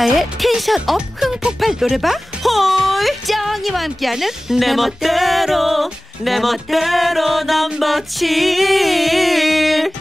이하의 텐션 업 흥폭발 노래방 홀 짱이와 함께하는 내 멋대로 내 멋대로 넘버 칠.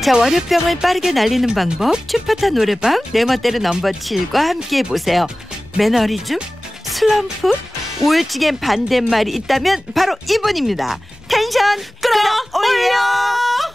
자 월요병을 빠르게 날리는 방법 추파타 노래방 내 멋대로 넘버 7과 함께 보세요. 매너리즘 슬럼프 우울증엔 반대말이 있다면 바로 이분입니다 텐션 끌어올려.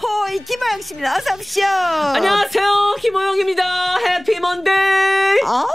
호이 김호영 씨입니다. 어서 오십시오. 안녕하세요. 김호영입니다. happy Monday. 아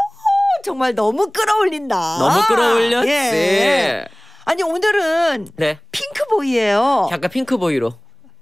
정말 너무 끌어올린다. 너무 끌어올렸지. 예. 아니 오늘은 네. pink boy예요. 약간 pink boy로.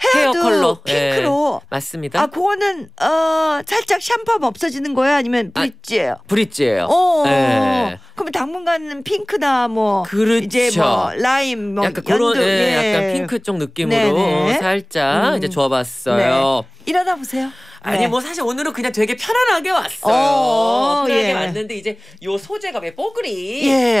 hair color. 핑크로. 예, 맞습니다. 아 그거는 어 살짝 샴푸하면 없어지는 거예요? 아니면 아, 브릿지예요? 브릿지예요. 어. 예. 그러면 당분간은 핑크나 뭐 그렇죠 이제 뭐 라임 뭐 약간 그런 연두, 예, 예. 약간 핑크 쪽 느낌으로 네네. 살짝 음. 이제 줘봤어요 일어나 보세요. 아니 네. 뭐 사실 오늘은 그냥 되게 편안하게 왔어요. 어, 편하게 예. 왔는데 이제 요 소재가 왜 뽀글이 예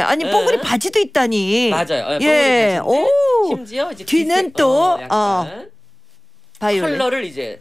아니 예. 뽀글이 바지도 있다니. 맞아요. 예, 예. 오 심지어 이제 뒤는 또, 어, 바이올렛. 컬러를 이제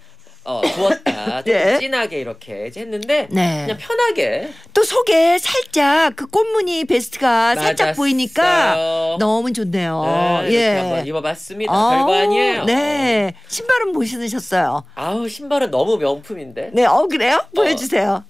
어, 주었다. 좀 예. 진하게 이렇게 했는데 네. 그냥 편하게 또 속에 살짝 그 꽃무늬 베스트가 살짝 맞았어요. 보이니까 너무 좋네요. 네, 이렇게 한번 입어봤습니다. 별거 아니에요. 네 신발은 뭐 신으셨어요? 아우 신발은 너무 명품인데. 네, 어 그래요? 보여주세요.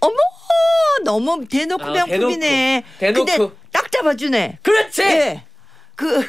어머, 너무 대놓고 아, 명품이네. 대놓고. 근데 딱 잡아주네. 그렇지. 예, 그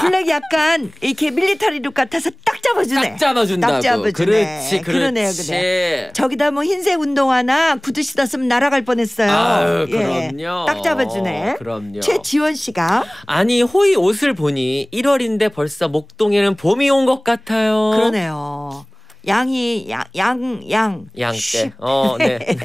블랙 약간 이렇게 밀리터리 룩 같아서 딱 잡아주네. 딱 잡아준다고. 딱 잡아주네. 그렇지, 그렇지. 그러네요, 그래. 저기다 뭐 흰색 운동화나 구두 신었으면 날아갈 뻔했어요. 아유, 예, 그럼요. 딱 잡아주네. 그럼요. 최지원 씨가 아니 호이 옷을 보니 1월인데 벌써 목동에는 봄이 온 것 같아요. 그러네요. 양이 양양 양. 양때. 어, 네.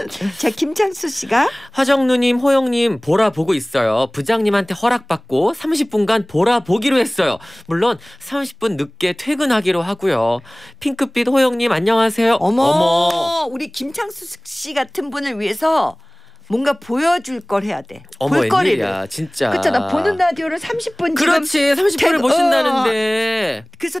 자 김창수 씨가 화정누님, 호영님 보라 보고 있어요. 부장님한테 허락받고 30분간 보라 보기로 했어요. 물론 30분 늦게 퇴근하기로 하고요. 핑크빛 호영님 안녕하세요. 어머, 우리 김창수 씨 같은 분을 위해서 뭔가 보여줄 걸 해야 돼. 어머 볼 거리를. 웬일이야 진짜. 그렇잖아. 보는 라디오를 30분 지금 그렇지 30분을 퇴근- 보신다는데. 그래서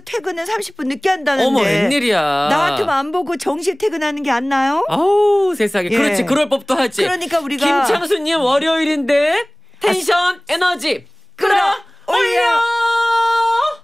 퇴근은 30분 늦게 한다는데. 어머 웬일이야. 나한테만 안 보고 정시에 퇴근하는 게 안 나요? 아우 세상에. 예. 그렇지 그럴 법도 하지. 그러니까 우리가 김창수 님 월요일인데 텐션 에너지 끌어올려.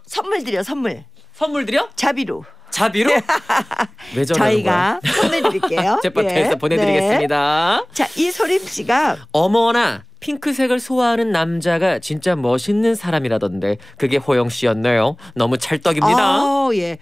선물 드려 선물. 선물 드려? 자비로. 자비로? 왜? 저희가 선물 드릴게요. 제빠트에서 예. 보내드리겠습니다. 네. 자 이소림 씨가 어머나 핑크색을 소화하는 남자가 진짜 멋있는 사람이라던데 그게 호영 씨였네요. 너무 찰떡입니다. 어, 예.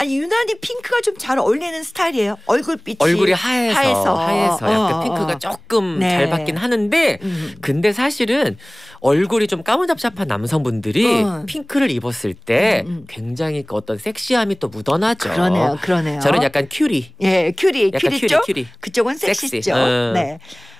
아니 유난히 핑크가 좀 잘 어울리는 스타일이에요. 얼굴빛이 얼굴이 하얘서 하얘서, 하얘서, 약간 어, 핑크가 어. 조금 네. 잘 받긴 하는데 음. 근데 사실은 얼굴이 좀 까무잡잡한 남성분들이 어. 핑크를 입었을 때 음, 음. 굉장히 그 어떤 섹시함이 또 묻어나죠. 그러네요, 그러네요. 저는 약간 cutie. 예, cutie, cutie cutie, 쪽 cutie. 그쪽은 섹시. 섹시죠. 어. 네.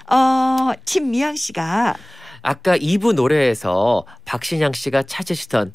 어, 김미양 씨가 아까 2부 노래에서 박신양 씨가 찾으시던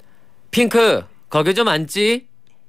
핑크 거기 좀 앉지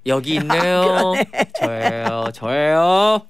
여기 있네요. 저예요, 저예요.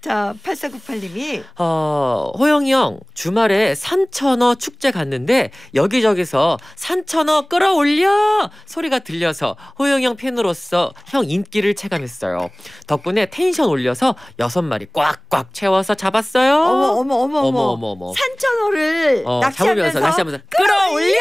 자, 8498님이 어, 호영이 형 주말에 산천어 축제 갔는데 여기저기서 산천어 끌어올려 소리가 들려서 호영이 형 팬으로서 형 인기를 체감했어요. 덕분에 텐션 올려서 여섯 마리 꽉꽉 채워서 잡았어요. 어머 어머 어머 어머 어머 어머 어머. 산천어를 어, 낚시하면서, 잡으면서 낚시하면서 끌어올려 이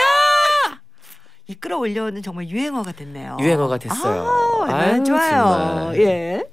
끌어올려는 정말 유행어가 됐네요. 유행어가 됐어요. 아, 아유, 좋아요. 정말. 예.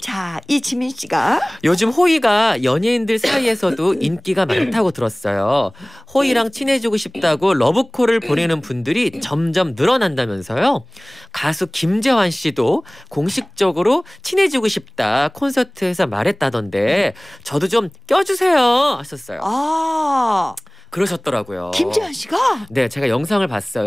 자, 이 지민 씨가 요즘 호이가 연예인들 사이에서도 인기가 많다고 들었어요. 호이랑 친해지고 싶다고 러브콜을 보내는 분들이 점점 늘어난다면서요. 가수 김재환 씨도 공식적으로 친해지고 싶다 콘서트에서 말했다던데 저도 좀 껴주세요 하셨어요. 아, 그러셨더라고요. 김재환 씨가 네, 제가 영상을 봤어요.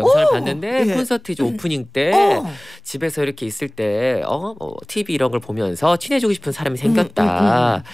영상을 오! 봤는데 예. 콘서트 이제 오프닝 때 어. 집에서 이렇게 있을 때 어, 뭐 TV 이런 걸 보면서 친해지고 싶은 사람이 생겼다.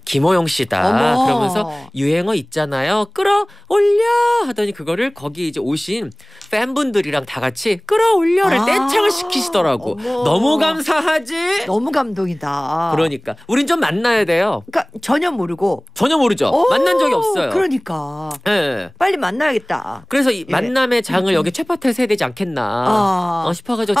김호영 씨다. 음, 어머. 그러면서 유행어 있잖아요. 끌어올려 하더니 그거를 거기 이제 오신 팬분들이랑 다 같이 끌어올려를 아, 떼창을 시키시더라고. 어머. 너무 감사하지. 너무 감동이다. 그러니까 우린 좀 만나야 돼요. 그러니까 전혀 모르고 전혀 모르죠. 오, 만난 적이 없어요. 그러니까 예. 네. 빨리 만나야겠다. 그래서 이 예. 만남의 장을 여기 최파텔 세야 되지 않겠나 아. 어, 싶어가지고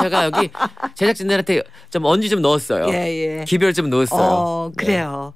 제가 여기 제작진들한테 좀 언지 좀 넣었어요. 예, 예. 기별 좀 넣었어요. 어, 그래요.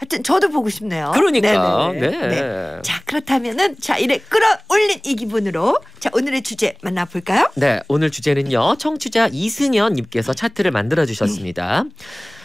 하여튼 저도 보고 싶네요. 그러니까. 네. 네. 자, 그렇다면은 자, 이래 끌어올린 이 기분으로 자, 오늘의 주제 만나볼까요? 네, 오늘 주제는요. 청취자 이승현 님께서 차트를 만들어 주셨습니다.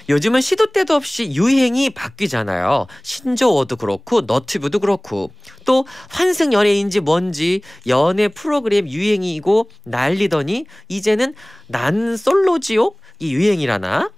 요즘은 시도 때도 없이 유행이 바뀌잖아요. 신조어도 그렇고 너튜브도 그렇고 또 환승 연예인지 뭔지 연애 프로그램 유행이고 난리더니 이제는 난 솔로지옥 이 유행이라나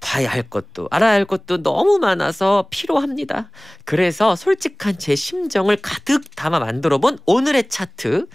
봐야 할 것도 알아야 할 것도 너무 많아서 피로합니다. 그래서 솔직한 제 심정을 가득 담아 만들어 본 오늘의 차트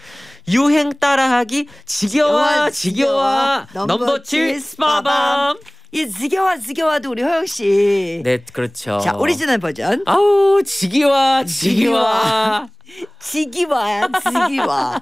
유행 따라하기 지겨워 지겨워 넘버 7 스파밤 이 지겨워 지겨워도 우리 호영 씨. 네 그렇죠. 자, 오리지널 버전. 아우 지겨워 지겨워 지기와 지기와.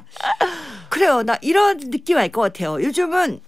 그래요. 나 이런 느낌 알 것 같아요. 요즘은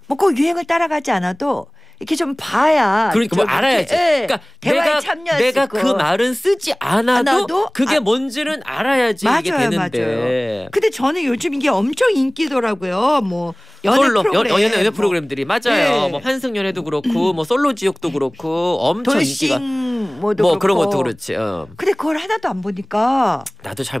뭐 꼭 유행을 따라가지 않아도 이렇게 좀 봐야 그러니까 뭐좀 알아야지. 예, 그러니까 내가 내가. 그 말은 쓰지 않아도, 않아도 그게 아- 뭔지는 알아야지 이게 맞아요, 되는데. 근데 저는 요즘 이게 엄청 인기더라고요. 뭐 연애 솔로 연, 프로그램, 연애, 연애 뭐 프로그램들이 맞아요. 네. 뭐 환승 연애도 그렇고 뭐 솔로 지옥도 그렇고 엄청 인기가 돌싱 뭐도 뭐 그런 그렇고. 것도 그렇지. 어. 근데 그걸 하나도 안 보니까 나도 잘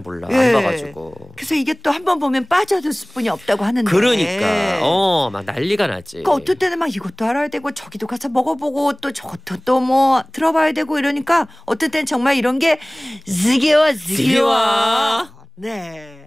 몰라 예. 안 봐가지고. 그래서 이게 또 한 번 보면 빠져들 수뿐이 없다고 하는데. 그러니까 어 막 난리가 나지. 그러니까 어떨 때는 막 이것도 알아야 되고 저기도 가서 먹어보고 또 저것도 또 뭐 들어봐야 되고 이러니까 어떨 땐 정말 이런 게 지겨워. 지겨워. 네.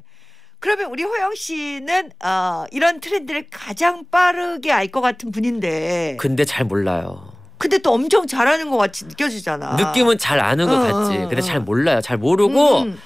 그러면 우리 호영 씨는 어, 이런 트렌드를 가장 빠르게 알 것 같은 분인데 근데 잘 몰라요. 근데 또 엄청 잘하는 것 같이 느껴지잖아. 느낌은 잘 아는 것 어, 같지. 어, 근데 어. 잘 몰라요. 잘 모르고 음,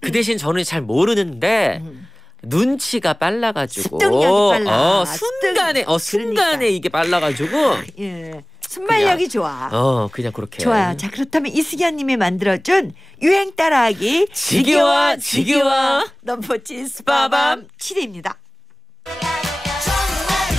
그 대신 저는 잘 모르는데 음. 눈치가 빨라가지고 습득력이 빨라. 어, 순간에 어 순간에 그러니까. 이게 빨라가지고 예. 순발력이 좋아. 어 그냥 그렇게 좋아요. 자 그렇다면 이승현 님이 만들어준 유행 따라하기 지겨워, 지겨워. 넘버치 스파밤. 스파밤 7입니다.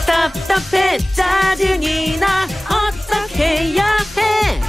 답답해 짜증이 나 어떻게 해야 해?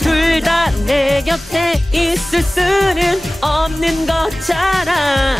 둘 다 내 곁에 있을 수는 없는 거잖아.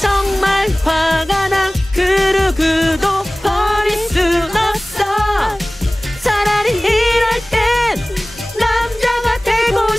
정말 화가 나 그르그도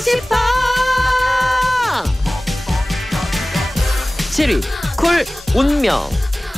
싶어. 7위 쿨 운명.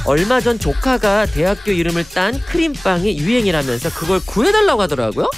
얼마 전 조카가 대학교 이름을 딴 크림빵이 유행이라면서 그걸 구해달라고 하더라고요.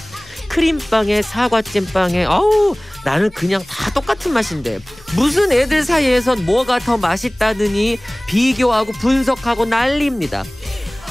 크림빵에 사과잼빵에 아우 나는 그냥 다 똑같은 맛인데 무슨 애들 사이에선 뭐가 더 맛있다느니 비교하고 분석하고 난리입니다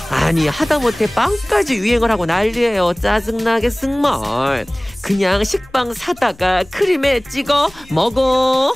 아니 하다못해 빵까지 유행을 하고 난리예요 짜증나게 정말 그냥 식빵 사다가 크림에 찍어 먹어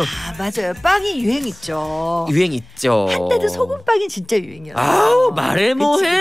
아 맞아요. 빵이 유행 있죠. 유행 있죠. 한때도 소금빵이 진짜 유행이었어요. 아우 말해 뭐해?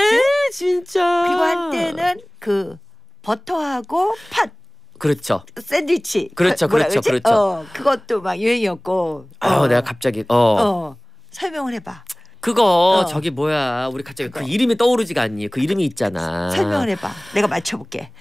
진짜. 그리고 한때는 그 버터하고 팥 그렇죠. 샌드위치. 그렇죠, 그 뭐라 그렇죠, 그러지? 그렇죠. 어, 그것도 막 유행이었고. 아우 어. 내가 갑자기 어, 어. 설명을 해봐. 그거 어. 저기 뭐야 우리 갑자기 그거. 그 이름이 떠오르지가 않니? 그 이름이 있잖아. 설명을 해봐. 내가 맞춰볼게.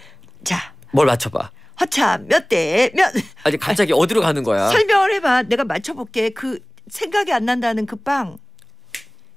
자, 뭘 맞춰봐. 허참 몇대 몇. 아니 갑자기 어디로 가는 거야? 설명을 해봐. 내가 맞춰볼게. 그 생각이 안 난다는 그 빵.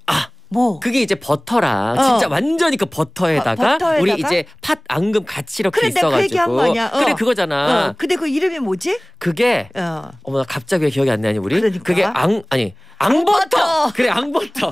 아 뭐? 그게 이제 버터랑 어. 진짜 완전히 그 버터에다가, 버- 버터에다가? 우리 이제 팥 앙금 같이 이렇게 그래, 내가 그 얘기한 있어가지고 거 아니야. 어. 그래 그거잖아. 어, 근데 그 이름이 뭐지? 그게 어. 어머 나 갑자기 왜 기억이 안 나니 우리? 그러니까. 그게 앙 아니 앙버터. 앙버터. 그래 앙버터.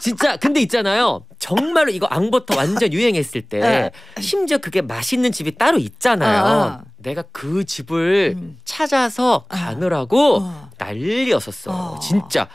진짜 근데 있잖아요. 정말로 이거 앙버터 완전 유행했을 때 심지어 그게 맛있는 집이 따로 있잖아요. 어. 내가 그 집을 음. 찾아서 가느라고 어. 난리였었어. 어. 진짜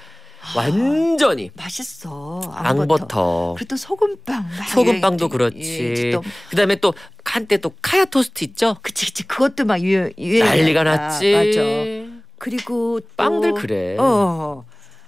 완전히 맛있어. 앙버터. 그리고 또 소금빵. 막 소금빵도 유행- 그렇지. 예, 또 그다음에 또 한때 또 카야 토스트 있죠? 그치 그치 그것도 막 유행 유행. 난리가 났지. 맞아. 그리고 또 빵들 그래. 어.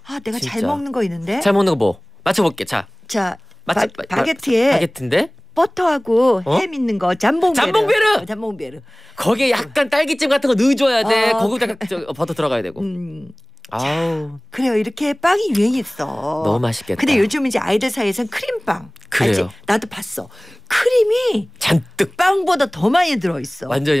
아 내가 잘 진짜. 먹는 거 있는데. 잘 먹는 거 뭐? 맞춰볼게. 자, 자 맞춰- 바, 마- 바게트에 바게트인데 버터하고 어? 햄 있는 거 잠봉베르. 잠봉베르! 어, 잠봉베르. 거기에 약간 딸기잼 같은 거 넣어줘야 돼. 어, 거기다가 저 버터 들어가야 되고. 음 아우 그래요 이렇게 빵이 유행했어. 너무 맛있겠다. 근데 요즘 이제 아이들 사이에선 크림빵. 그래요. 알지? 나도 봤어. 크림이 잔뜩 빵보다 더 많이 들어 있어. 완전히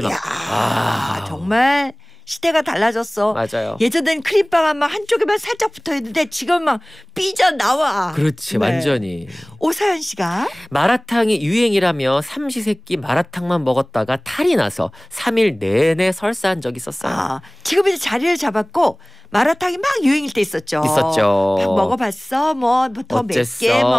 막- 이야, 아. 정말 시대가 달라졌어. 맞아요. 예전엔 크림빵은 막 한쪽에만 살짝 붙어 있는데 지금 막 삐져 나와. 그렇지 네. 완전히 오사연 씨가 마라탕이 유행이라며 삼시세끼 마라탕만 먹었다가 탈이 나서 3일 내내 설사한 적이 있었어요. 아, 지금 이제 자리를 잡았고 마라탕이 막 유행일 때 있었죠. 있었죠. 막 먹어봤어. 뭐더? 맵게 뭐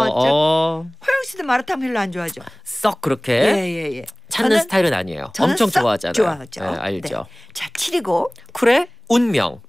어쩌. 어, 호영 씨도 마라탕 별로 안 좋아하죠. 썩 그렇게 예예 예. 찾는 저는- 스타일은 아니에요. 저는 엄청 썩 좋아하잖아요. 좋아하죠. 네, 알죠. 자, 7이고 쿨의 운명.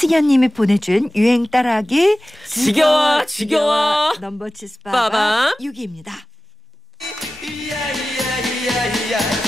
이승현 님이 보내준 유행 따라하기 지겨워, 지겨워. 넘버 치스 빠밤. 빠밤 6위입니다.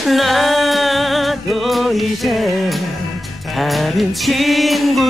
나도 이제 다른 친구들처럼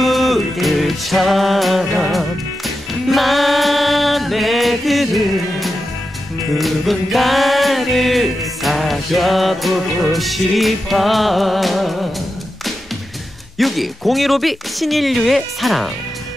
맘에 드는 누군가를 사귀어보고 싶어 6위 015비 신인류의 사랑.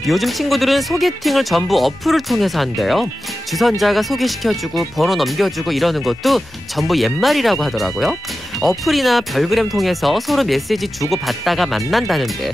요즘 친구들은 소개팅을 전부 어플을 통해서 한대요. 주선자가 소개시켜주고 번호 넘겨주고 이러는 것도 전부 옛말이라고 하더라고요. 어플이나 별그램 통해서 서로 메시지 주고 받다가 만난다는데.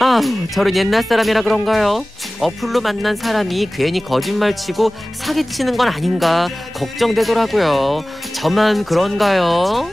아 저런 옛날 사람이라 그런가요? 어플로 만난 사람이 괜히 거짓말 치고 사기치는 건 아닌가 걱정되더라고요. 저만 그런가요?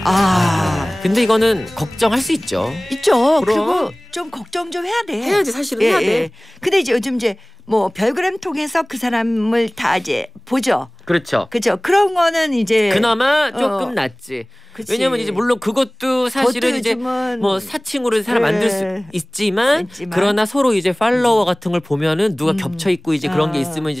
아 근데 이거는 걱정할 수 있죠 있죠. 그럼. 그리고 좀 걱정 좀 해야 돼. 해야지 사실은 예, 해야 돼 예. 근데 이제 요즘 이제 뭐 별그램 통해서 그 사람을 다 이제 보죠. 그렇죠 그죠? 그런 거는 이제 그나마 어. 조금 낫지. 그치. 왜냐면 이제 물론 그것도 사실은 이제 뭐 사칭으로 사람 만들 수 예. 있지만, 있지만. 그러나 서로 이제 팔로워 같은 걸 보면은 누가 음. 겹쳐 있고 이제 그런 게 아. 있으면 이제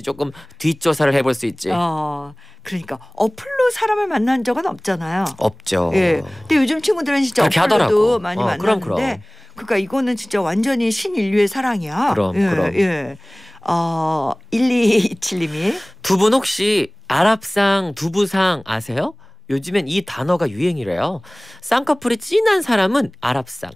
조금 뒷조사를 해볼 수 있지. 어 그러니까 어플로 사람을 만난 적은 없잖아요. 없죠. 예. 근데 요즘 친구들은 진짜 어플로도 하더라고. 많이 어, 만나는데 그럼, 그럼. 그러니까 이거는 진짜 완전히 신인류의 사랑이야. 그럼, 예, 그럼. 예. 어 1227님이 두 분 혹시 아랍상 두부상 아세요? 요즘엔 이 단어가 유행이래요. 쌍꺼풀이 진한 사람은 아랍상,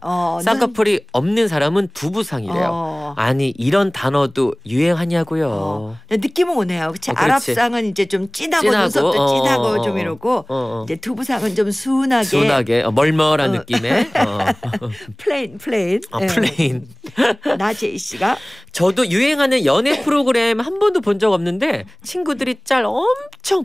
어 쌍꺼풀이 없는 사람은 두부상이래요. 어. 아니 이런 단어도 유행하냐고요. 어. 느낌은 오네요. 어, 그렇지. 아랍상은 이제 좀 진하고, 진하고, 눈썹도 어, 진하고 어, 좀 어. 이러고. 이제 두부상은 좀 순하게 순하게 어, 멀멀한 어. 느낌의 어. plain plain. 아, 예. 플레인. 나제이 씨가 저도 유행하는 연애 프로그램 한 번도 본 적 없는데 친구들이 짤 엄청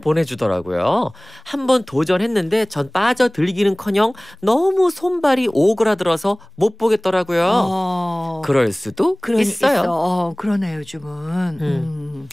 보내주더라고요. 한 번 도전했는데 전 빠져 들기는커녕 너무 손발이 오그라들어서 못 보겠더라고요. 어. 그럴 수도 그러니 있어요. 있어. 어, 그러네 요즘은. 음.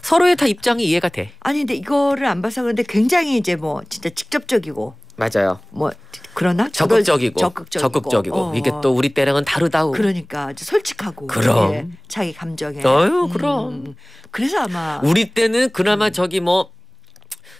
서로의 다 입장이 이해가 돼. 아니 근데 이거를 안 봐서 그런데 굉장히 이제 뭐 진짜 직접적이고 맞아요. 뭐 그러나 적극적이고, 적극적이고, 적극적이고. 어. 이게 또 우리 때랑은 다르다고. 그러니까 아주 솔직하고 그럼. 예, 자기 감정에 어휴, 그럼. 그래서 아마 우리 때는 그나마 저기 뭐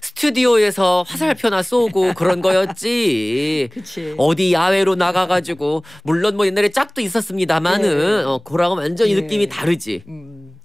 스튜디오에서 화살표나 쏘고 그런 거였지. 어디 야외로 나가가지고 물론 뭐 옛날에 짝도 있었습니다만은 예. 어, 그거랑은 완전히 예. 느낌이 다르지. 음.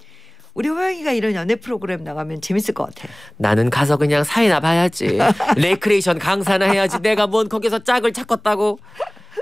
우리 호영이가 이런 연애 프로그램 나가면 재밌을 것 같아. 나는 가서 그냥 사이나 봐야지. 레크레이션 강사나 해야지. 내가 뭔 거기서 짝을 찾겠다고.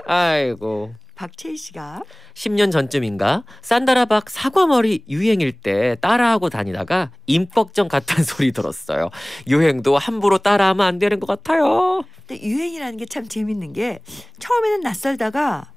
아이고. 박채희 씨가 10년 전쯤인가 산다라박 사과머리 유행일 때 따라하고 다니다가 임꺽정 같다는 소리 들었어요. 유행도 함부로 따라하면 안 되는 것 같아요. 근데 유행이라는 게 참 재밌는 게 처음에는 낯설다가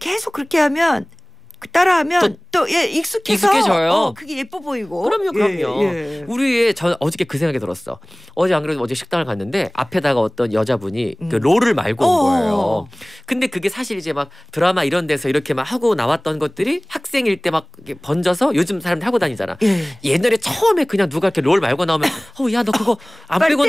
계속 그렇게 하면 그 따라하면 또예 익숙해서 익숙해져요. 어, 그게 예뻐 보이고 그럼요, 그럼요. 예, 예. 우리의 저 어저께 그 생각이 들었어. 어제 안 그래도 어제 식당을 갔는데 앞에다가 어떤 여자분이 그 음. 롤을 말고 온 어. 거예요. 근데 그게 사실 이제 막 드라마 이런 데서 이렇게 막 하고 나왔던 것들이 학생일 때 막 번져서 요즘 사람들 하고 다니잖아. 예. 옛날에 처음에 그냥 누가 이렇게 롤 말고 나오면 어 야 너 그거 안 빼고 빼.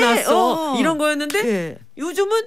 나왔어 어. 이런 거였는데 예. 요즘은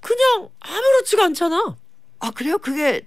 그냥 아무렇지가 않잖아. 아 그래요? 그게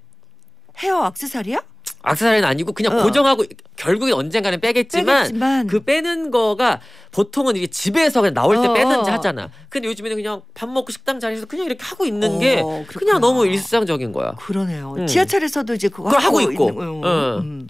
헤어 액세서리야? 악세사리는 아니고 그냥 어. 고정하고 결국에 언젠가는 빼겠지만 빼겠지만 그 빼는 거가 보통은 이게 집에서 그냥 나올 때 어. 빼든지 하잖아. 근데 요즘에는 그냥 밥 먹고 식당 자리에서 그냥 이렇게 하고 있는 어, 게 그렇구나. 그냥 너무 일상적인 거야. 그러네요. 음. 지하철에서도 이제 그거 그걸 하고 있고. 있는, 어, 어. 음.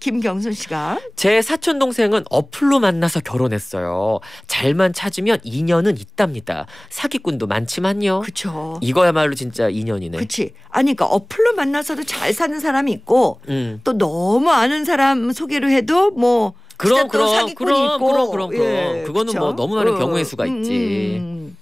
김경순 씨가 제 사촌 동생은 어플로 만나서 결혼했어요. 잘만 찾으면 인연은 있답니다. 사기꾼도 많지만요. 그쵸. 이거야말로 진짜 인연이네. 그치. 아니, 그러니까 어플로 만나서도 잘 사는 사람이 있고 음. 또 너무 아는 사람 소개로 해도 뭐 그럼 또 그럼 사기꾼이 그럼 있고. 그럼 그럼 그럼 예, 그거는 그쵸? 뭐 너무 많은 어. 경우의 수가 음, 있지. 음.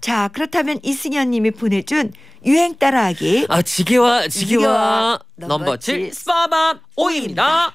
자 그렇다면 이승현 님이 보내준 유행 따라하기 아 지게와 지게와 넘버 넘버 7칠 빠밤 5입니다.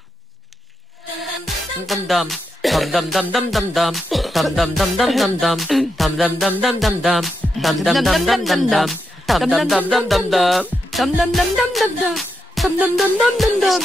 담담 담 담담담담담 담 담담담담담 담 담담담담담 담 담담담담담 담 담담담담담 담 담담담담담 담 담담담담담 담 담담담담담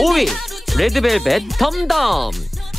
5위 레드벨벳 덤덤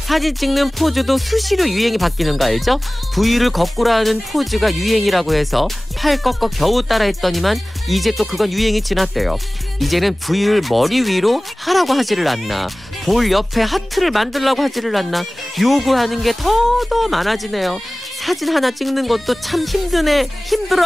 사진 찍는 포즈도 수시로 유행이 바뀌는 거 알죠? V를 거꾸로 하는 포즈가 유행이라고 해서 팔 꺾어 겨우 따라했더니만 이제 또 그건 유행이 지났대요. 이제는 V를 머리 위로 하라고 하지를 않나 볼 옆에 하트를 만들라고 하지를 않나 요구하는 게더더 많아지네요. 사진 하나 찍는 것도 참 힘드네 힘들어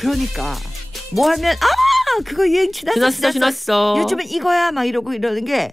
그러니까 뭐 하면 아 그거 유행 지났어 지났어 지났어 요즘은 이거야 막 이러고 이러는 게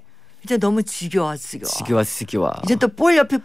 이제 너무 지겨워 지겨워 지겨워 지겨워 이제 또 볼 옆에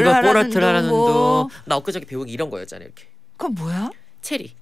이거 하라는 보라트를 하라는 뭐. 도나 엊그저께 게 이런 거였잖아 이렇게 그건 뭐야? 체리.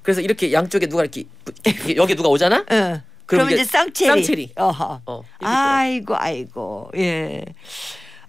그래서 이렇게 양쪽에 누가 이렇게 이렇게 여기 누가 오잖아? 응. 그럼 그럼 이게 이제 쌍체리. 쌍체리. 어허. 어. 아이고 아이고 예.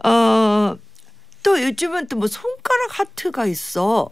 어. 또 요즘은 또 뭐 손가락 하트가 있어.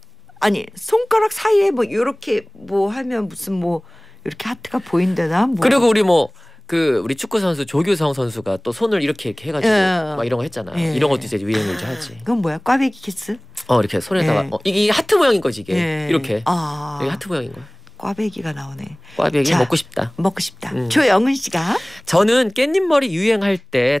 아니 손가락 사이에 뭐 이렇게 뭐 하면 무슨 뭐 이렇게 하트가 보인대나 뭐. 그리고 우리 뭐 그 우리 축구 선수 조규성 선수가 또 손을 이렇게 이렇게 해가지고 예. 막 이런 거 했잖아. 예. 이런 것도 이제 유행을 이제 하지. 그건 뭐야? 꽈배기 키스? 어 이렇게 손에다가 예. 어, 이게 하트 모양인 거지 이게 예. 이렇게 아. 이게 하트 모양인 거야. 꽈배기가 나오네. 꽈배기 자. 먹고 싶다. 먹고 싶다. 음. 조영은 씨가 저는 깻잎머리 유행할 때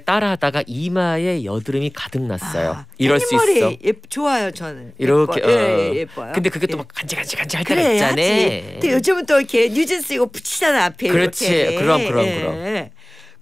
따라하다가 이마에 여드름이 가득 났어요. 아, 이럴 수 있어. 예, 좋아요 저는. 이렇게 예뻐. 예, 어. 예, 예뻐요. 근데 그게 또 예. 막 간질간질간질 할 때가 있잖아. 근데 요즘은 또 이렇게 뉴진스 이거 붙이잖아 앞에 그렇지. 이렇게. 그럼, 그럼, 예.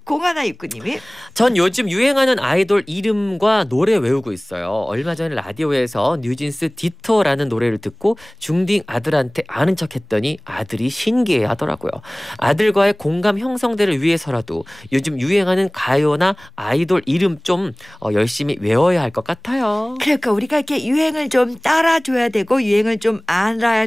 공하나 육구님이 전 요즘 유행하는 아이돌 이름과 노래 외우고 있어요. 얼마 전에 라디오에서 뉴진스 디토라는 노래를 듣고 중딩 아들한테 아는 척 했더니 아들이 신기해 하더라고요. 아들과의 공감 형성대를 위해서라도 요즘 유행하는 가요나 아이돌 이름 좀 어, 열심히 외워야 할 것 같아요. 그러니까 우리가 이렇게 유행을 좀 따라줘야 되고 유행을 좀 알아야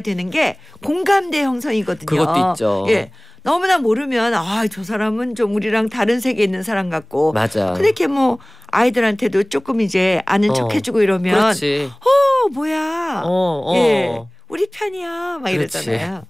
되는 게 공감대 형성이거든요. 그것도 있죠. 예. 너무나 모르면 아 저 사람은 좀 우리랑 다른 세계에 있는 사람 같고 맞아. 근데 이렇게 뭐 아이들한테도 조금 이제 아는 어, 척 해주고 이러면 그렇지. 어 뭐야 어, 어. 예 우리 편이야 막 그렇지. 이러잖아요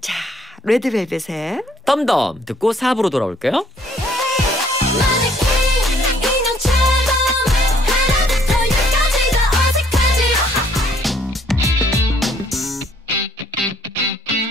자 레드벨벳의 덤덤 듣고 4부로 돌아올게요.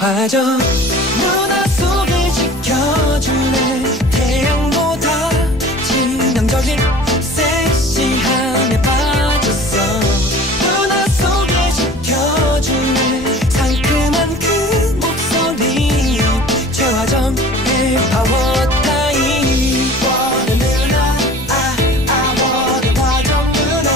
화정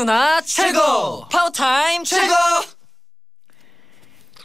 누나 최고 파워타임 최고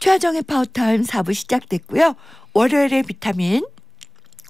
최화정의 파워타임 4부 시작됐고요 월요일의 비타민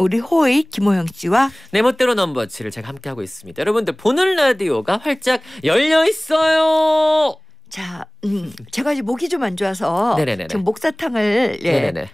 우리 호이 김호영 씨와 내 멋대로 넘버 7을 제가 함께 하고 있습니다. 여러분들 보는 라디오가 활짝 열려 있어요. 자, 음, 제가 이제 목이 좀 안 좋아서 네네네네. 지금 목사탕을 예, 네네네.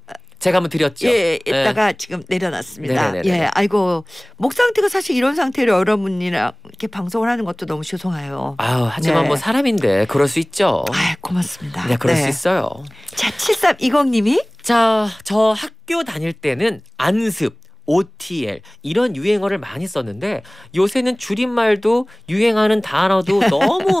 제가 한번 드렸죠. 예, 네. 이따가 지금 내려놨습니다. 네네네네. 예, 아이고 목 상태가 사실 이런 상태로 여러분이랑 이렇게 방송을 하는 것도 너무 죄송해요. 아우 하지만 네. 뭐 사람인데 그럴 수 있죠. 아, 고맙습니다. 네, 그럴 수 있어요. 자, 7320님이 자, 저 학교 다닐 때는 안습, OTL 이런 유행어를 많이 썼는데 요새는 줄임말도 유행하는 단어도 너무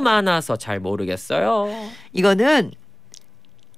많아서 잘 모르겠어요. 이거는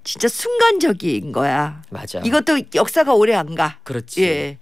진짜 순간적인 거야. 맞아. 이것도 역사가 오래 안 가. 그렇지. 예.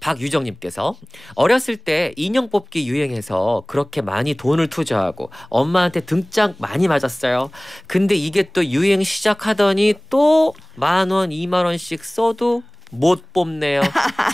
박유정님께서 어렸을 때 인형 뽑기 유행해서 그렇게 많이 돈을 투자하고 엄마한테 등짝 많이 맞았어요. 근데 이게 또 유행 시작하더니 또 만 원, 이만 원씩 써도 못 뽑네요.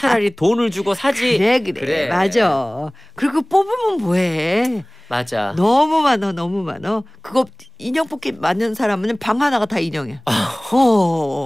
차라리 돈을 주고 사지. 그래, 그래 맞아. 그리고 뽑으면 뭐해? 맞아. 너무 많아 너무 많아. 그거 인형 뽑기 맞는 사람은 방 하나가 다 인형이야. 어.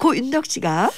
고윤덕 씨가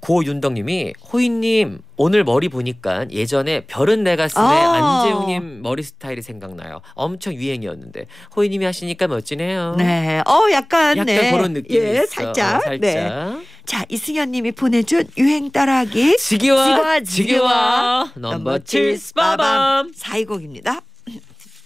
고윤덕님이 호이님 오늘 머리 보니까 예전에 별은 내 가슴에 아. 안재웅님 머리 스타일이 생각나요. 엄청 유행이었는데 호이님이 하시니까 멋지네요. 네, 어 약간 약간 네. 그런 느낌이 예, 있어. 살짝. 어, 살짝. 네. 자 이승현 님이 보내준 유행 따라하기. 지겨워 지겨워, 지겨워. 넘버 7 스파밤. 420입니다.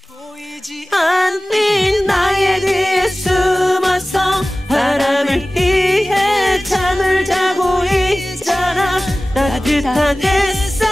보이지 아니 나에 뒤에 숨어서 바람을 피해 잠을 자고 있잖아. 따뜻한 햇살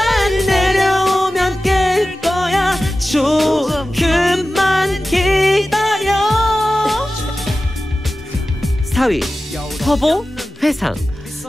내려오면 깰 거야. 조금만 기다려. 4위 터보 회상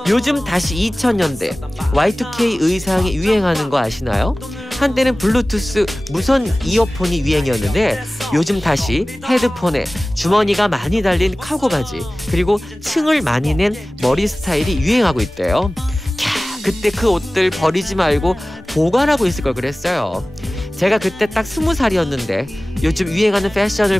요즘 다시 2000년대 Y2K 의상이 유행하는 거 아시나요? 한때는 블루투스 무선 이어폰이 유행이었는데 요즘 다시 헤드폰에 주머니가 많이 달린 카고 바지 그리고 층을 많이 낸 머리 스타일이 유행하고 있대요. 캬, 그때 그 옷들 버리지 말고 보관하고 있을 걸 그랬어요. 제가 그때 딱 스무 살이었는데 요즘 유행하는 패션을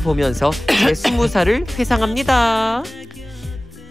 보면서 제 스무 살을 회상합니다.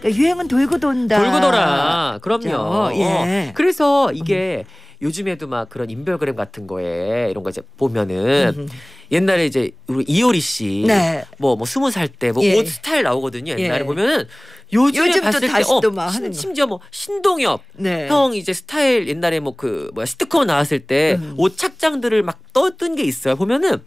그러니까 유행은 돌고 돈다. 돌고 돌아. 그럼요. 그렇죠. 예. 어. 그래서 이게 요즘에도 막 그런 인별그램 같은 거에 이런 거 이제 보면은 음. 옛날에 이제 우리 이효리 씨 네. 뭐뭐 스무 살 때 뭐옷 예. 스타일 나오거든요. 옛날에 예. 보면은 요즘에 봤을 때 어, 심- 거. 심지어 뭐 신동엽 네. 형 이제 스타일 옛날에 뭐 그 뭐야 시트콤 나왔을 때 음. 옷 착장들을 막 떠뜬 게 있어요. 보면은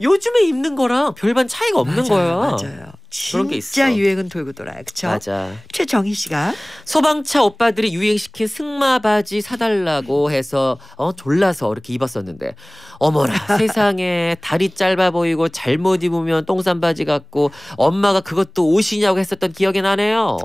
요즘에 입는 거랑 별반 차이가 없는 맞아요, 거예요. 맞아요. 그런 게 진짜 있어. 유행은 돌고 돌아요. 그렇죠? 맞아. 최정희 씨가 소방차 오빠들이 유행시킨 승마 바지 사달라고 해서 어 졸라서 이렇게 입었었는데 어머나 세상에 다리 짧아 보이고 잘못 입으면 똥싼 바지 같고 엄마가 그것도 옷이냐고 했었던 기억이 나네요.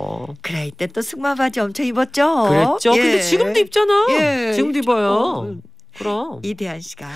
그래 이때 또 승마 바지 엄청 입었죠. 그랬죠. 예. 근데 지금도 입잖아. 예. 지금도 입어요. 어, 그럼. 이대한 씨가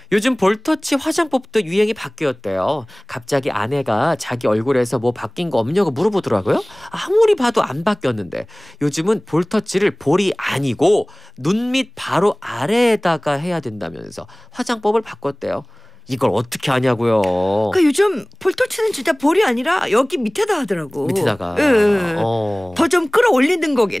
요즘 볼터치 화장법도 유행이 바뀌었대요. 갑자기 아내가 자기 얼굴에서 뭐 바뀐 거 없냐고 물어보더라고요. 아무리 봐도 안 바뀌었는데 요즘은 볼터치를 볼이 아니고 눈 밑 바로 아래에다가 해야 된다면서 화장법을 바꿨대요. 이걸 어떻게 하냐고요. 그 요즘 볼터치는 진짜 볼이 아니라 여기 밑에다 하더라고. 밑에다가. 예, 예. 어. 더좀 끌어올리는 거겠지.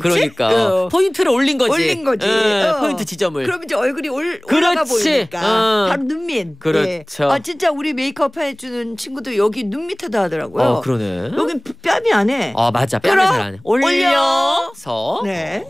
그러니까 어. 포인트를 올린 거지. 올린 거지. 예, 어. 포인트 지점을. 그럼 이제 얼굴이 올, 올라가. 보이니까 어. 바로 눈밑. 그렇죠. 예. 아 진짜 우리 메이크업 해주는 친구도 여기 눈 밑에다 하더라고요. 어 그러네. 여긴 뺨이 안 해. 어 맞아. 뺨을 잘안 해. 올려서. 네.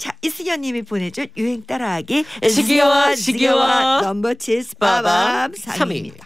자 이승현님이 보내준 유행 따라하기 지겨워, 지겨워. 넘버 7 빠밤, 스파밤 삼위. 3위입니다.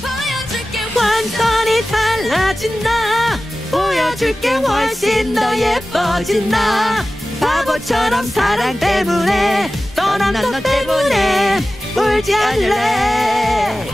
보여줄게 완전히 달라진 나 보여줄게 훨씬 더 예뻐진 나 바보처럼 사랑 때문에 떠난 너 때문에 울지 않을래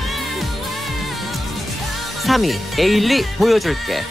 3위 에일리 보여줄게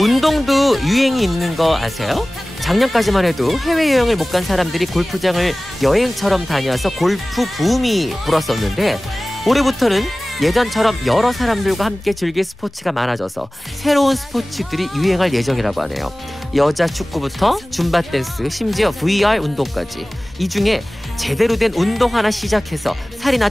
운동도 유행이 있는 거 아세요? 작년까지만 해도 해외 여행을 못 간 사람들이 골프장을 여행처럼 다녀서 골프 붐이 불었었는데 올해부터는 예전처럼 여러 사람들과 함께 즐길 스포츠가 많아져서 새로운 스포츠들이 유행할 예정이라고 하네요. 여자 축구부터 줌바 댄스, 심지어 VR 운동까지 이 중에 제대로 된 운동 하나 시작해서 살이나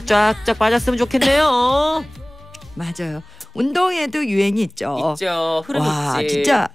쫙쫙 빠졌으면 좋겠네요. 맞아요 운동에도 유행이 있죠 있죠. 흐름 와 있지. 진짜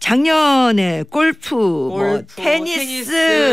작년에 골프, 뭐 골프, 테니스, 테니스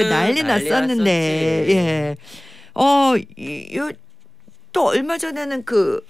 난리 난리 났었는데 났었지. 예. 어, 이, 요, 또 얼마 전에는 그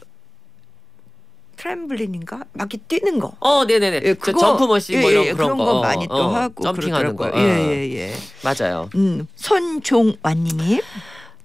트램블린인가? 막 이렇게 뛰는 거. 어, 네네네. 예, 저 점프 머신 뭐 예, 이런 예, 그런, 거, 많이 또 어, 하고 점핑하는 거. 그러더라고요. 어. 예, 예, 예. 맞아요. 음, 손종완님이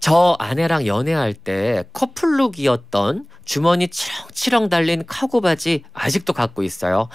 저 아내랑 연애할 때 커플룩이었던 주머니 치렁치렁 달린 카고 바지 아직도 갖고 있어요.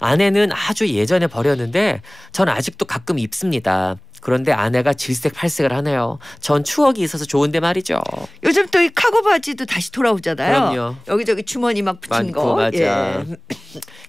아내는 아주 예전에 버렸는데 전 아직도 가끔 입습니다. 그런데 아내가 질색팔색을 하네요. 전 추억이 있어서 좋은데 말이죠. 요즘 또 이 카고 바지도 다시 돌아오잖아요. 그럼요. 여기저기 주머니 막 붙인 많고 거. 맞아. 예.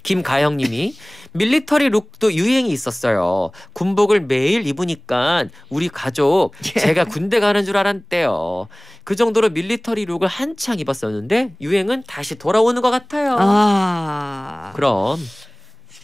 김가영님이 밀리터리 룩도 유행이 있었어요. 군복을 매일 입으니까 우리 가족 예. 제가 군대 가는 줄 알았대요. 그 정도로 밀리터리 룩을 한창 입었었는데 유행은 다시 돌아오는 것 같아요. 아. 그럼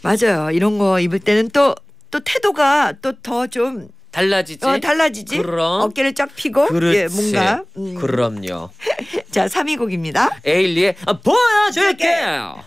맞아요. 이런 거 입을 때는 또 또 태도가 또 더좀 달라지지. 어, 달라지지. 그럼. 어깨를 쫙 펴고. 예, 뭔가 음. 그럼요. 자 3위 곡입니다. 에일리의 아, 보여줄게요.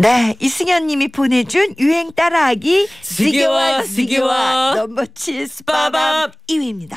네, 이승현 님이 보내준 유행 따라하기 지겨와 지겨와. 넘버 7 빠밤 빠밤. 2위입니다.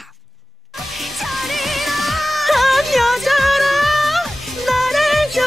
나를 좀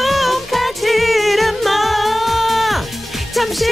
가지는 마. 잠시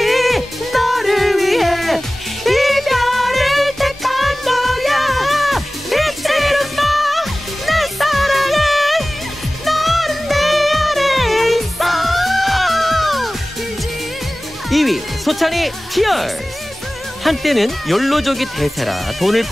2위 소찬이 Tears. 한때는 연로족이 대세라 돈을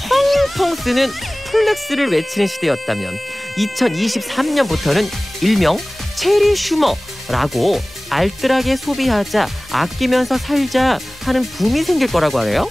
펑펑 쓰는 flex를 외치는 시대였다면 2023년부터는 일명 체리슈머라고 알뜰하게 소비하자 아끼면서 살자 하는 붐이 생길 거라고 하네요.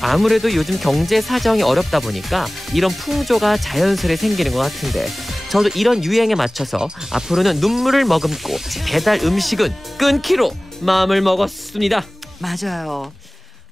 아무래도 요즘 경제 사정이 어렵다 보니까 이런 풍조가 자연스레 생기는 것 같은데 저도 이런 유행에 맞춰서 앞으로는 눈물을 머금고 배달 음식은 끊기로 마음을 먹었습니다. 맞아요.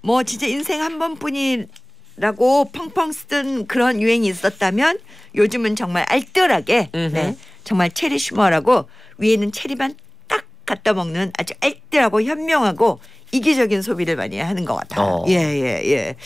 뭐 진짜 인생 한 번뿐이라고 펑펑 쓰던 그런 유행이 있었다면 요즘은 정말 알뜰하게 음흠. 네, 정말 체리 슈머라고 위에는 체리만 딱 갖다 먹는 아주 알뜰하고 현명하고 이기적인 소비를 많이 하는 것 같아요. 어. 예예 예, 예.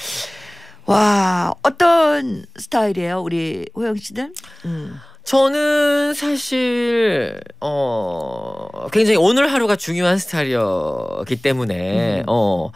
와 어떤 스타일이에요 우리 호영 씨들? 음. 저는 사실 어 굉장히 오늘 하루가 중요한 스타일이었기 때문에 음. 어.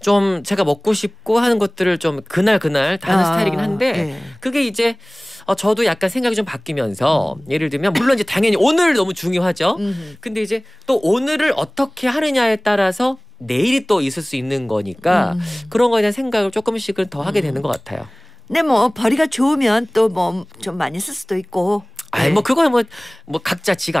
좀 제가 먹고 싶고 하는 것들을 좀 그날 그날 다는 아, 스타일이긴 한데 예. 그게 이제 어 저도 약간 생각이 좀 바뀌면서 예를 들면 물론 이제 당연히 오늘 너무 중요하죠. 음. 근데 이제 또 오늘을 어떻게 하느냐에 따라서 내일이 또 있을 수 있는 거니까 음. 그런 거에 대한 생각을 조금씩은 더 하게 되는 것 같아요. 근데 뭐 벌이가 좋으면 또 뭐 좀 많이 쓸 수도 있고. 아니 네. 뭐 그거야 뭐, 뭐 각자 지가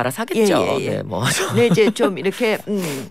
알아서 하겠죠. 예, 예, 예. 네, 뭐 근데 이제 좀 이렇게 음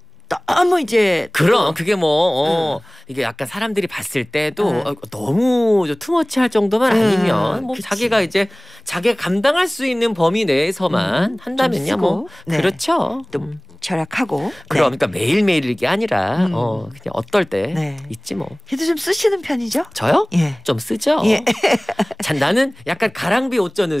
너무 이제 그럼 그게 뭐 어, 이게 약간 사람들이 봤을 때도 음. 어, 너무 저 투머치할 정도만 음, 아니면 뭐 그치. 자기가 이제 자기가 감당할 수 있는 범위 내에서만 음, 한다면야 좀뭐 네. 그렇죠. 또 음. 절약하고. 그럼 그러니까 매일 매일 이게 아니라 음. 어 그냥 어떨 때 네. 있지 뭐 그래도 좀 쓰시는 편이죠? 저요? 예. 좀 쓰죠. 예. 잔 나는 약간 가랑비 옷 젖는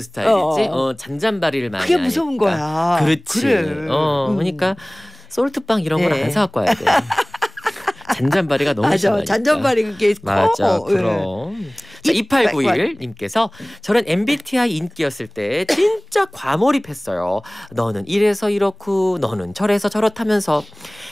스타일이지. 어. 어, 잔잔바리를 많이 그게 무서운 하니까. 거야. 그렇지. 그래. 어, 음. 그러니까 솔트빵 이런 건 예. 안 사갖고 와야 돼. 잔잔바리가 너무 맞아. 잔잔바리 그게 맞아. 커. 예. 그럼. 자, 이- 2891님께서 저는 MBTI 인기였을 때 진짜 과몰입했어요. 너는 이래서 이렇고 너는 저래서 저렇다면서.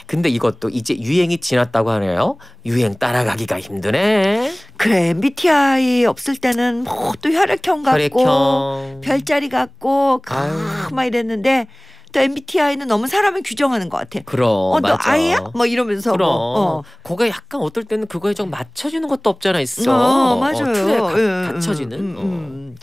근데 이것도 이제 유행이 지났다고 하네요. 유행 따라가기가 힘드네. 그래 MBTI 없을 때는 뭐또 혈액형 같고 혈액형. 별자리 같고 아유. 막 이랬는데 또 MBTI는 너무 사람을 규정하는 것 같아. 그럼 어 너 맞아. 아이야? 뭐 이러면서 그럼 뭐. 어. 그거에 약간 어떨 때는 그거에 좀 맞춰주는 것도 없잖아 있어. 어, 어, 맞아요. 틀에 가- 예, 갇혀지는. 음, 어. 음.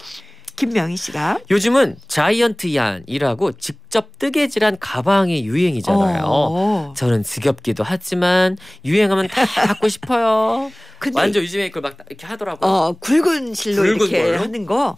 김명희 씨가 요즘은 자이언트 얀이라고 직접 뜨개질한 가방이 유행이잖아요. 어. 저는 지겹기도 하지만 유행하면 다 갖고 싶어요. 완전 요즘에 그걸 막 이렇게 하더라고. 어 굵은 실로 굵은 이렇게 걸로? 하는 거.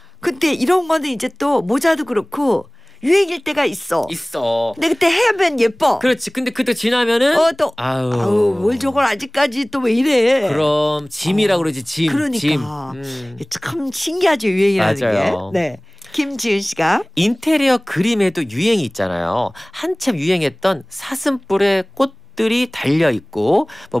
근데 이런 거는 이제 또 모자도 그렇고 유행일 때가 있어. 있어. 근데 그때 하면 예뻐. 그렇지. 근데 그때 지나면은 어 또 아우. 아우 뭘 저걸 아직까지 또 왜 이래? 그럼 짐이라 고 그러지 짐. 그러니까. 짐. 음. 이게 참 신기하죠 유행이라는 맞아요. 게. 네. 김지은 씨가 인테리어 그림에도 유행이 있잖아요. 한참 유행했던 사슴뿔에 꽃 들이 달려 있고 뭐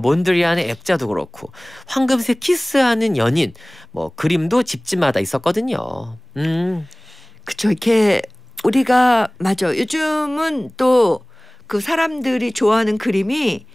몬드리안의 액자도 그렇고 황금색 키스하는 연인 뭐 그림도 집집마다 있었거든요. 음. 그쵸 이렇게 우리가 맞아. 요즘은 또 그 사람들이 좋아하는 그림이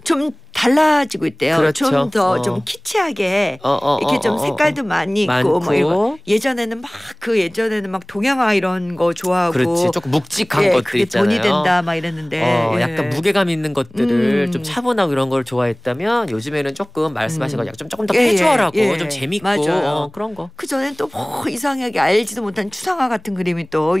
좀 달라지고 있대요. 그렇죠. 좀더 어. 좀 키치하게 어, 어, 이렇게 어, 좀 어, 어, 색깔도 많이 있고 많고. 뭐 이거 예전에는 막 그 예전에는 막 동양화 이런 거 좋아하고 그렇지. 조금 묵직한 예, 것들 있잖아요. 돈이 된다 막 이랬는데 어, 예. 약간 무게감 있는 것들을 음. 좀 차분하고 이런 걸 좋아했다면 요즘에는 조금 말씀하신 음. 거 약간 조금 더 예, 예, 캐주얼하고 예. 좀 재밌고 그런 거. 그 전엔 또 뭐 이상하게 알지도 못한 추상화 같은 그림이 또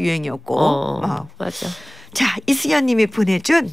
유행이었고. 맞아. 자 이승현님이 보내준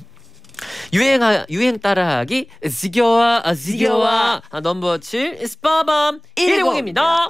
유행 유행 따라하기 지겨워 아, 지겨워. 아, 넘버 7 스파밤 1위 1위 곡입니다.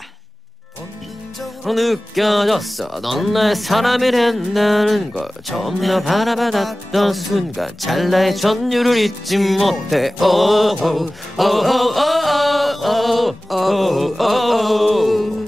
느껴졌어. 넌 나의 사람이 된다는 걸 처음 나 바라봤던 순간 찰나의 전율을 잊지 못해. 오오 오오오오오오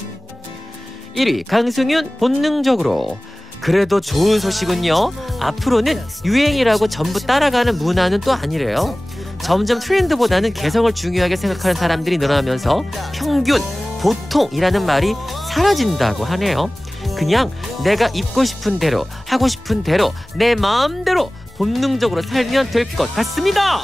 1위 강승윤 본능적으로 그래도 좋은 소식은요 앞으로는 유행이라고 전부 따라가는 문화는 또 아니래요. 점점 트렌드보다는 개성을 중요하게 생각하는 사람들이 늘어나면서 평균 보통이라는 말이 사라진다고 하네요. 그냥 내가 입고 싶은 대로 하고 싶은 대로 내 마음대로 본능적으로 살면 될 것 같습니다.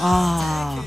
아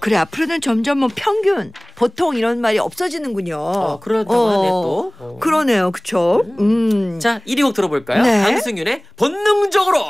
그래 앞으로는 점점 뭐 평균 보통 이런 말이 없어지는군요. 어, 그렇다고 어, 하네 또 어. 그러네요, 그쵸? 음. 자 1위 곡 들어볼까요? 네. 강승윤의 본능적으로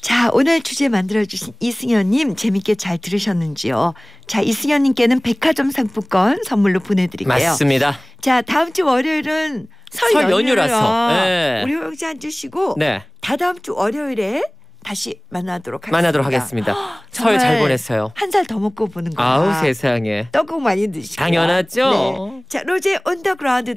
자, 오늘 주제 만들어주신 이승현님 재밌게 잘 들으셨는지요? 자, 이승현님께는 백화점 상품권 선물로 보내드릴게요. 맞습니다 자, 다음 주 월요일은 설, 설 연휴라서 네. 우리 호영씨 앉으시고 네 다다음 주 월요일에 다시 만나도록 하겠습니다. 만나도록 하겠습니다 설 잘 보냈어요 한 살 더 먹고 보는 거야. 아우 세상에 떡국 많이 드시고. 당연하죠. 네. 자, 로제 온더그라운드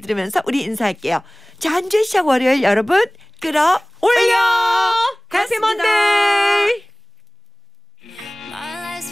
들으면서 우리 인사할게요. 자, 한 주의 시작 월요일 여러분 끌어 올려.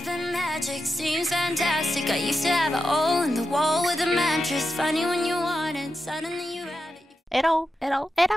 Been magic, seems fantastic. I used to have a hole in the wall with a mattress. Funny when you want it, suddenly you have it. 에러 에러 에러